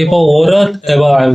ഇപ്പൊ ഓരോ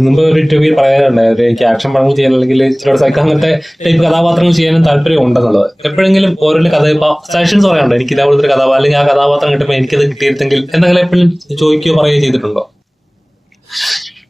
മുമ്പ് ഒരു ഇന്റർവ്യൂ പറയാനുണ്ടായിരുന്നു എനിക്ക് ആക്ഷൻ പടങ്ങൾ ചെയ്യാൻ അല്ലെങ്കിൽ ചില സൈക്കിൾ അങ്ങനത്തെ ടൈപ്പ് കഥാപാത്രങ്ങൾ ചെയ്യാനും താല്പര്യം ഉണ്ടെന്നുള്ളത്. എപ്പോഴെങ്കിലും ഓരോ കഥ ഇപ്പൊ സെഷൻസ് പറയാനുണ്ടോ? എനിക്ക് ഇതേപോലത്തെ ഒരു കഥാപാത്രം അല്ലെങ്കിൽ ആ കഥാപാത്രം കിട്ടുമ്പോൾ എനിക്കത് കിട്ടിയിരുന്നെങ്കിൽ എന്തെങ്കിലും എപ്പോഴും ചോദിക്കുകയോ പറയുകയോ ചെയ്തിട്ടുണ്ടോ?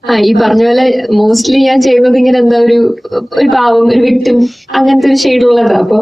ആ ഈ പറഞ്ഞ പോലെ മോസ്റ്റ്ലി ഞാൻ ചെയ്യുന്നത് ഇങ്ങനെ എന്താ ഒരു ഒരു പാവം ഒരു വിക്ടിം അങ്ങനത്തെ ഒരു ഷെയ്ഡുള്ളതാ അപ്പൊ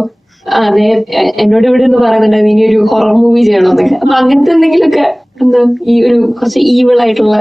എ- എന്നോട് ഇവിടെ നിന്ന് പറയുന്നുണ്ടായിരുന്നു ഇനി ഒരു ഹൊറർ മൂവി ചെയ്യണമെന്നൊക്കെ അപ്പൊ അങ്ങനത്തെ എന്തെങ്കിലുമൊക്കെ എന്താ ഈ ഒരു കുറച്ച് ഈവിൾ ആയിട്ടുള്ള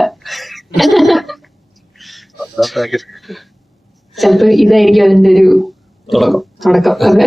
ചിലപ്പോ ഇതായിരിക്കും അതിന്റെ ഒരു തുടക്കം. അതെ.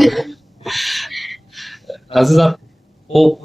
അത്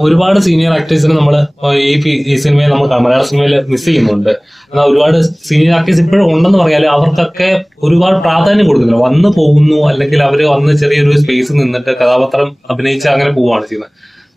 ഒരുപാട് സീനിയർ ആക്ടേഴ്സിനെ നമ്മൾ ഈ ഈ സിനിമയിൽ നമ്മൾ മലയാള സിനിമയിൽ മിസ് ചെയ്യുന്നുണ്ട്. എന്നാൽ ഒരുപാട് സീനിയർ ആക്ടേഴ്സ് ഇപ്പോഴും ഉണ്ടെന്ന് പറഞ്ഞാൽ അവർക്കൊക്കെ ഒരുപാട് പ്രാധാന്യം കൊടുക്കുന്നില്ല വന്ന് പോകുന്നു അല്ലെങ്കിൽ അവർ വന്ന് ചെറിയൊരു സ്പേസ് നിന്നിട്ട് കഥാപാത്രം അഭിനയിച്ച് അങ്ങനെ പോവുകയാണ് ചെയ്യുന്നത്.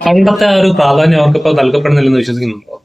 പണ്ടത്തെ ആ ഒരു പ്രാധാന്യം അവർക്കിപ്പോ നൽകപ്പെടുന്നില്ലെന്ന് വിശ്വസിക്കുന്നുണ്ടോ?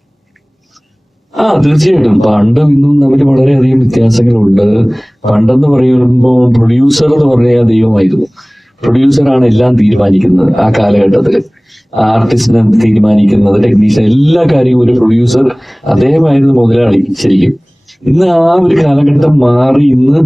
ആ തീർച്ചയായിട്ടും. പണ്ടും ഇന്നും തമ്മിൽ വളരെയധികം വ്യത്യാസങ്ങളുണ്ട്. പണ്ടെന്ന് പറയുമ്പോൾ പ്രൊഡ്യൂസർ എന്ന് പറഞ്ഞാൽ ദൈവമായിരുന്നു പ്രൊഡ്യൂസറാണ് എല്ലാം തീരുമാനിക്കുന്നത് ആ കാലഘട്ടത്തിൽ ആർട്ടിസ്റ്റിനെ തീരുമാനിക്കുന്നത്. ടെക്നീഷ്യൻ എല്ലാ കാര്യവും ഒരു പ്രൊഡ്യൂസർ അദ്ദേഹമായിരുന്നു മുതലാളി ശരിക്കും. ഇന്ന് ആ ഒരു കാലഘട്ടം മാറി ഇന്ന്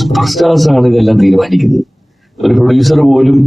സൂപ്പർ സ്റ്റാർസ് ആണ് ഇതെല്ലാം തീരുമാനിക്കുന്നത്. ഒരു പ്രൊഡ്യൂസർ പോലും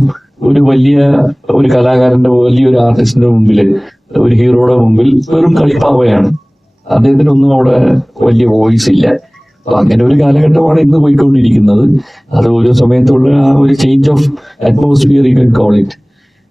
ഒരു വലിയ ഒരു കലാകാരന്റെ വലിയൊരു ആർട്ടിസ്റ്റിന്റെ മുമ്പിൽ ഒരു ഹീറോയുടെ മുമ്പിൽ വെറും കളിപ്പാവയാണ്. അദ്ദേഹത്തിനൊന്നും അവിടെ വലിയ വോയിസ് ഇല്ല. അപ്പൊ അങ്ങനെ ഒരു കാലഘട്ടമാണ് ഇന്ന് പോയിക്കൊണ്ടിരിക്കുന്നത്. അത് ഓരോ സമയത്തുള്ള ആ ഒരു change of atmosphere you can call it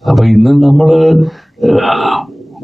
അപ്പൊ ഇന്ന് നമ്മൾ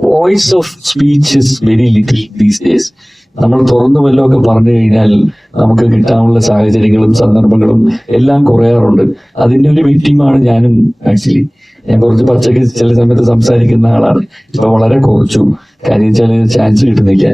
voice of speech is very little these days നമ്മൾ തുറന്നു വല്ലതൊക്കെ പറഞ്ഞു കഴിഞ്ഞാൽ നമുക്ക് കിട്ടാനുള്ള സാഹചര്യങ്ങളും സന്ദർഭങ്ങളും എല്ലാം കുറയാറുണ്ട്. അതിന്റെ ഒരു വിക്റ്റിമാണ് ഞാനും ആക്ച്വലി ഞാൻ കുറച്ച് പച്ചക്ക് ചില സമയത്ത് സംസാരിക്കുന്ന ആളാണ്. ഇപ്പൊ വളരെ കുറച്ചു. കാര്യം വെച്ചാൽ ചാൻസ് കിട്ടുന്നില്ല.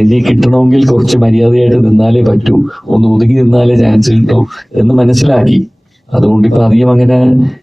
ഇനി കിട്ടണമെങ്കിൽ കുറച്ച് മര്യാദയായിട്ട് നിന്നാലേ പറ്റൂ. ഒന്ന് ഒതുങ്ങി നിന്നാലേ ചാൻസ് കിട്ടൂ എന്ന് മനസ്സിലാക്കി. അതുകൊണ്ട് ഇപ്പൊ അധികം അങ്ങനെ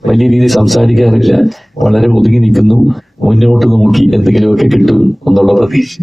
വലിയ രീതിയിൽ സംസാരിക്കാറില്ല. വളരെ ഒതുങ്ങി നിൽക്കുന്നു. മുന്നോട്ട് നോക്കി എന്തെങ്കിലുമൊക്കെ കിട്ടും എന്നുള്ള പ്രതീക്ഷ.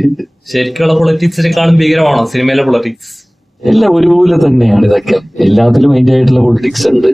ശരിക്കുള്ള പൊളിറ്റിക്സിനെക്കാളും ഭീകരമാണോ സിനിമയിലെ പൊളിറ്റിക്സ്? എല്ലാം ഒരുപോലെ തന്നെയാണ് ഇതൊക്കെ. എല്ലാത്തിലും അതിന്റെ ആയിട്ടുള്ള പൊളിറ്റിക്സ് ഉണ്ട്.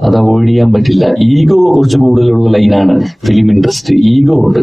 അത് അവോയ്ഡ് ചെയ്യാൻ പറ്റില്ല. ഈഗോ കുറച്ച് കൂടുതലുള്ള ലൈനാണ് ഫിലിം ഇൻട്രസ്റ്റ് ഈഗോ ഉണ്ട്.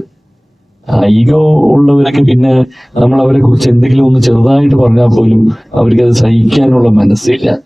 ആ ഈഗോ ഉള്ളവരൊക്കെ പിന്നെ നമ്മൾ അവരെ കുറിച്ച് എന്തെങ്കിലും ഒന്ന് ചെറുതായിട്ട് പറഞ്ഞാൽ പോലും അവർക്ക് അത് സഹിക്കാനുള്ള മനസ്സില്ല.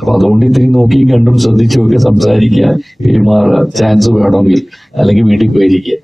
അപ്പൊ അതുകൊണ്ട് ഇത്തിരി നോക്കിയും കണ്ടും ശ്രദ്ധിച്ചും ഒക്കെ സംസാരിക്കുക. പെരുമാറുക ചാൻസ് വേണമെങ്കിൽ. അല്ലെങ്കിൽ വീട്ടിൽ പോയിരിക്കുക.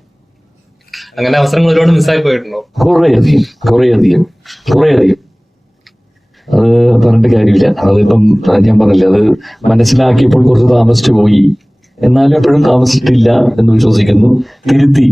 അങ്ങനെ അവസരങ്ങൾ ഒരുപാട് മിസ്സായി പോയിട്ടുണ്ടോ? കുറേയധികം കുറേയധികം കുറേയധികം. അത് പറഞ്ഞിട്ട് കാര്യമില്ല. അതിപ്പം ഞാൻ പറഞ്ഞില്ല അത് മനസ്സിലാക്കിയപ്പോൾ കുറച്ച് താമസിച്ചു പോയി. എന്നാലും എപ്പോഴും താമസിച്ചിട്ടില്ല എന്ന് വിശ്വസിക്കുന്നു. തിരുത്തി.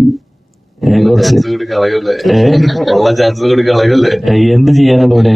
എന്ത് ചെയ്യാനാണ് ഇവിടെ?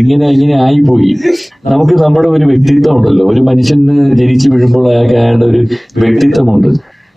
ഇങ്ങനെ ഇങ്ങനെ ആയിപ്പോയി? നമുക്ക് നമ്മുടെ ഒരു വ്യക്തിത്വം ഉണ്ടല്ലോ ഒരു മനുഷ്യന് ജനിച്ചു വീഴുമ്പോൾ അയാൾക്ക് അയാളുടെ ഒരു വ്യക്തിത്വമുണ്ട്.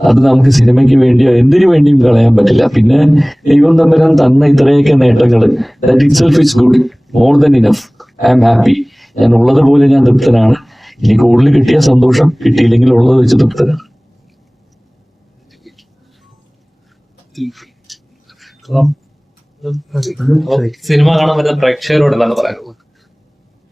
അത് നമുക്ക് സിനിമയ്ക്ക് വേണ്ടിയോ എന്തിനു വേണ്ടിയും കളയാൻ പറ്റില്ല. പിന്നെ ദൈവം തമ്പരാൻ തന്ന ഇത്രയൊക്കെ നേട്ടങ്ങൾ that itself is good more than enough I am happy ഞാൻ ഉള്ളത് പോലെ ഞാൻ തൃപ്തനാണ്. ഇനി കൂടുതൽ കിട്ടിയ സന്തോഷം. കിട്ടിയില്ലെങ്കിൽ ഉള്ളത് വെച്ച് തൃപ്തനാണ്. സിനിമ കാണാൻ പറ്റുന്ന പ്രേക്ഷകരോട് എന്താണ് പറയാനുള്ളത്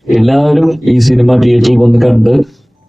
എല്ലാവരും ഈ സിനിമ തിയേറ്ററിൽ വന്ന് കണ്ട്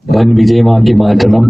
വൻ വിജയമാക്കി മാറ്റണം.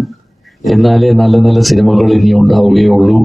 എന്നാലേ നല്ല നല്ല സിനിമകൾ ഇനി ഉണ്ടാവുകയുള്ളൂ.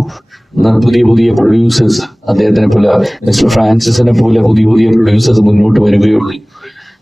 പുതിയ പുതിയ പ്രൊഡ്യൂസേഴ്സ് അദ്ദേഹത്തിനെ പോലെ മിസ്റ്റർ ഫ്രാൻസിസിനെ പോലെ പുതിയ പുതിയ പ്രൊഡ്യൂസേഴ്സ് മുന്നോട്ട് വരികയുള്ളൂ.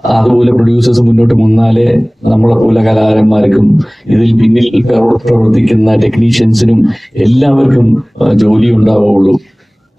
അതുപോലെ പ്രൊഡ്യൂസേഴ്സ് മുന്നോട്ട് വന്നാലേ നമ്മളെ പോലെ കലാകാരന്മാർക്കും ഇതിൽ പിന്നിൽ പ്രവർ- പ്രവർത്തിക്കുന്ന ടെക്നീഷ്യൻസിനും എല്ലാവർക്കും ജോലി ഉണ്ടാവുള്ളൂ.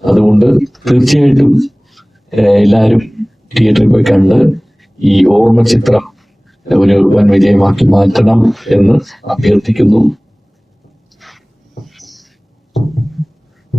അതുകൊണ്ട് തീർച്ചയായിട്ടും എല്ലാവരും തിയേറ്ററിൽ പോയി കണ്ട് ഈ ഓർമ്മ ചിത്രം ഒരു വൻ വിജയമാക്കി മാറ്റണം എന്ന് അഭ്യർത്ഥിക്കുന്നു.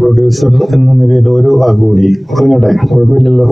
പ്രൊഡ്യൂസർ എന്ന നിലയിൽ ഒരു ആകൂടി. കൂടി പറഞ്ഞോട്ടെ കുഴപ്പമില്ലല്ലോ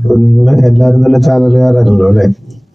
അപ്പൊ നിങ്ങൾ എല്ലാരും തന്നെ ചാനലുകാരല്ലോ അല്ലെ?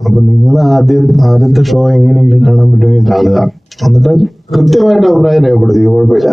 അപ്പൊ നിങ്ങൾ ആദ്യം ആദ്യത്തെ ഷോ എങ്ങനെയെങ്കിലും കാണാൻ പറ്റുമെങ്കിൽ കാണുക. എന്നിട്ട് കൃത്യമായിട്ട് അഭിപ്രായം രേഖപ്പെടുത്തി കുഴപ്പമില്ല.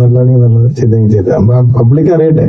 നല്ലതാണെങ്കിൽ നല്ലത് ചെയ്തെങ്കിൽ ചെയ്ത. പബ്ലിക് അറിയട്ടെ.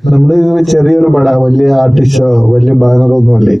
നമ്മുടെ ഇത് ചെറിയൊരു പട വലിയ ആർട്ടിസ്റ്റോ വലിയ ബാനറോ ഒന്നും അല്ലേ?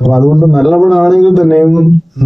അപ്പൊ അതുകൊണ്ട് നല്ല പടമാണെങ്കിൽ തന്നെയും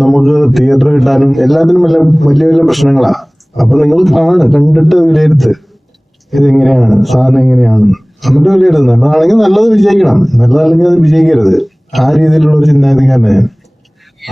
നമുക്ക് തിയേറ്റർ കിട്ടാനും എല്ലാത്തിനും വലിയ വലിയ വലിയ പ്രശ്നങ്ങളാ. അപ്പൊ നിങ്ങൾ കാണ് കണ്ടിട്ട് വിലയിരുത്ത്. ഇതെങ്ങനെയാണ്? സാധനം എങ്ങനെയാണ്? എന്നിട്ട് വിലയിരുത്ത് നല്ലതാണെങ്കിൽ നല്ലത് വിജയിക്കണം. നല്ലതല്ലെങ്കിൽ അത് വിജയിക്കരുത്. ആ രീതിയിലുള്ള ഒരു ചിന്താഗതിക്കാരനാണ് ഞാൻ.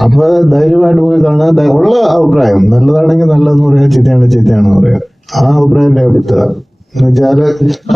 അപ്പൊ ധൈര്യമായിട്ട് പോയി കാണാൻ ഉള്ള അഭിപ്രായം. നല്ലതാണെങ്കിൽ നല്ലതെന്ന് പറയാ ചീത്തയാണ് ചീത്തയാണെന്ന് പറയാ. ആ അഭിപ്രായം രേഖപ്പെടുത്തുക. എന്നുവെച്ചാൽ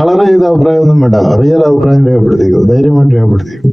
കളർ ചെയ്ത അഭിപ്രായം ഒന്നും വേണ്ട. റിയൽ അഭിപ്രായം രേഖപ്പെടുത്തിക്കോ. ധൈര്യമായിട്ട് രേഖപ്പെടുത്തിക്കോ.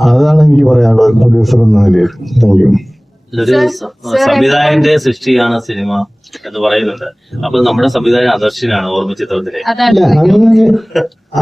അതാണ് എനിക്ക് പറയാനുള്ളത്. പ്രൊഡ്യൂസർ എന്ന നിലയിൽ. താങ്ക് യു ഒരു സംവിധായകന്റെ സൃഷ്ടിയാണ് സിനിമ എന്ന് പറയുന്നുണ്ട്. അപ്പൊ നമ്മുടെ സംവിധായകൻ അദർശനാണ് ഓർമ്മ ചിത്രത്തിലെ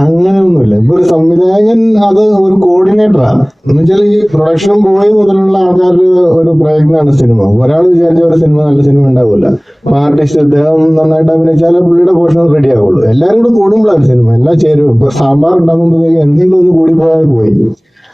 അങ്ങനെയൊന്നുമില്ല ഇപ്പൊ ഒരു സംവിധായകൻ അത് ഒരു കോർഡിനേറ്ററാണ് എന്നുവെച്ചാൽ ഈ പ്രൊഡക്ഷൻ ബോയ് മുതലുള്ള ആൾക്കാരുടെ ഒരു പ്രയത്നമാണ് സിനിമ. ഒരാൾ വിചാരിച്ച ഒരു സിനിമ നല്ല സിനിമ ഉണ്ടാവില്ല. അപ്പൊ ആർട്ടിസ്റ്റ് അദ്ദേഹം നന്നായിട്ട് അഭിനയിച്ചാലേ പുള്ളിയുടെ പോർഷൻ റെഡി ആവുള്ളൂ. എല്ലാവരും കൂടെ കൂടുമ്പോഴാണ് സിനിമ. എല്ലാം ചേരും ഇപ്പൊ സാമ്പാർ ഉണ്ടാകുമ്പോഴത്തേക്ക് എന്തെങ്കിലും ഒന്ന് കൂടി പോയാൽ പോയി.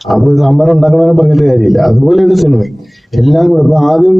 അപ്പൊ സാമ്പാർ ഉണ്ടാക്കണമെന്ന് പറഞ്ഞിട്ട് കാര്യമില്ല. അതുപോലെ ഒരു സിനിമ എല്ലാം കൂടെ. ഇപ്പൊ ആദ്യം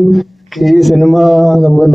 ഈ സിനിമ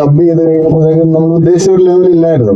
ഡബ് ചെയ്ത് കഴിയുമ്പോഴത്തേക്കും നമ്മൾ ഉദ്ദേശിച്ച ഒരു ലെവൽ ഇല്ലായിരുന്നു.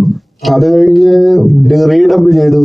അത് കഴിഞ്ഞ് റീഡബ് ചെയ്തു.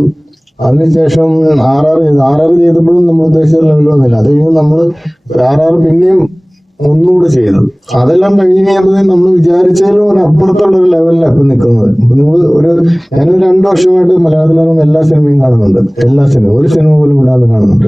അതിനുശേഷം ആർ ആർ ചെയ്തു. ആർ ആർ ചെയ്തപ്പോഴും നമ്മൾ ഉദ്ദേശിച്ച ലെവൽ വന്നില്ല അത് കഴിഞ്ഞ് നമ്മൾ ആർ ആർ പിന്നെയും ഒന്നുകൂടെ ചെയ്തു. അതെല്ലാം കഴിഞ്ഞ് കഴിയുമ്പോഴത്തേക്കും നമ്മൾ വിചാരിച്ചതിലും ഒരു അപ്പുറത്തുള്ള ഒരു ലെവലിലാണ് ഇപ്പൊ നിൽക്കുന്നത്. നിങ്ങൾ ഒരു ഞാനൊരു രണ്ടു വർഷമായിട്ട് മലയാളത്തിലാണ് എല്ലാ സിനിമയും കാണുന്നുണ്ട്. എല്ലാ സിനിമയും ഒരു സിനിമ പോലും ഇടാതെ കാണുന്നുണ്ട്.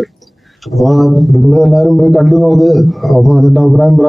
അപ്പൊ നിങ്ങൾ എല്ലാവരും പോയി കണ്ടു നോക്ക്. അപ്പൊ അതിന്റെ അഭിപ്രായം പറ.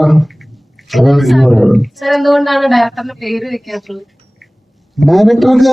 ഡയറക്ടർക്ക്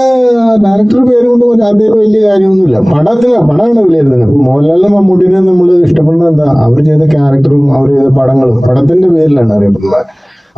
ഡയറക്ടർ പേര് കൊണ്ട് അതേ വലിയ കാര്യമൊന്നുമില്ല. പടത്തിന് പടമാണ് വിലയിരുത്തുന്നത്. മോഹൻലാലിനും മമ്മൂട്ടിനെ നമ്മൾ ഇഷ്ടപ്പെടുന്നത് എന്താ? അവർ ചെയ്ത ക്യാരക്ടറും അവർ ചെയ്ത പടങ്ങളും പടത്തിന്റെ പേരിലാണ് അറിയപ്പെടുന്നത്.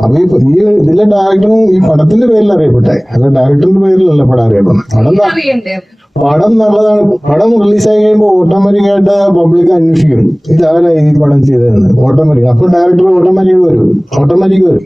അപ്പൊ ഈ ഈ ഇതിലെ ഡയറക്ടറും ഈ പടത്തിന്റെ പേരിൽ അറിയപ്പെട്ടെ അല്ല ഡയറക്ടറിന്റെ പേരിലല്ല പടം അറിയപ്പെടുന്നത്. പടം പടം നല്ലതാണ്. പടം റിലീസായി കഴിയുമ്പോൾ ഓട്ടോമാറ്റിക് ആയിട്ട് പബ്ലിക് അന്വേഷിക്കും. അവരെ ഈ പടം ചെയ്തതെന്ന്. ഓട്ടോമാറ്റിക്. അപ്പൊ ഡയറക്ടർ ഓട്ടോമാറ്റിക് വരും. ഓട്ടോമാറ്റിക് വരും.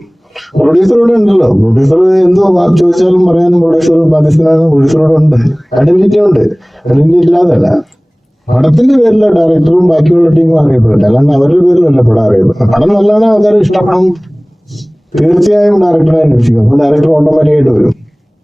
പ്രൊഡ്യൂസറോട് ഉണ്ടല്ലോ. പ്രൊഡ്യൂസർ എന്തോ ചോദിച്ചാലും പറയാനും പ്രൊഡ്യൂസർ ബാധ്യസ്ഥനാണ്. പ്രൊഡ്യൂസറോട് ഉണ്ട്. ഐഡന്റിറ്റി ഉണ്ട്. ഐഡന്റിറ്റി ഇല്ലാതല്ല. പടത്തിന്റെ പേരില ഡയറക്ടറും ബാക്കിയുള്ള ടീമും അറിയപ്പെടട്ടെ. അല്ലാണ്ട് അവരുടെ പേരിലല്ല പടം അറിയപ്പെടുന്നത്. പടം നല്ലതാണ്. ആൾക്കാർ ഇഷ്ടപ്പെടും തീർച്ചയായും ഡയറക്ടറെ അന്വേഷിക്കും. അപ്പൊ ഡയറക്ടർ ഓട്ടോമാറ്റിക് ആയിട്ട് വരും.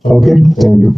ഓക്കെ താങ്ക് യു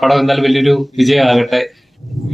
പടം എന്തായാലും വലിയൊരു വിജയമാകട്ടെ.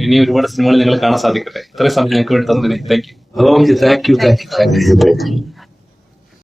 ഇനി ഒരുപാട് സിനിമകൾ നിങ്ങൾ കാണാൻ സാധിക്കട്ടെ. ഇത്രയും സമയം ഞങ്ങൾക്ക് വേണ്ടി തന്നതിന് thank you okay thank you thank you thank you thank you